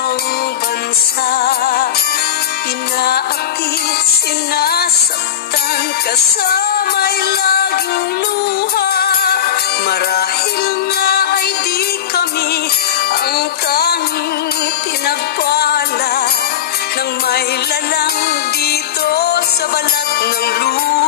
ibang bansa Inaati, sinasaktan Kasama'y laging luha. Marahil nga ay di kami Ang tanging pinagpala. Nang may lalang dito sa balat ng lupa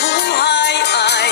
buhay ay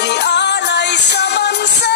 inialay sa bansa?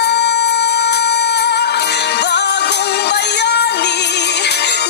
Bagong bayani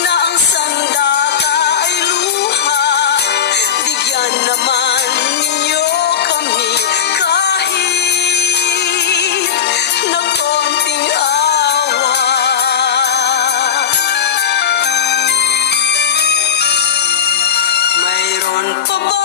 na ang sandata ay luha Bigyan naman ninyo kami kahit na konting awa Mayroon pa bang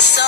so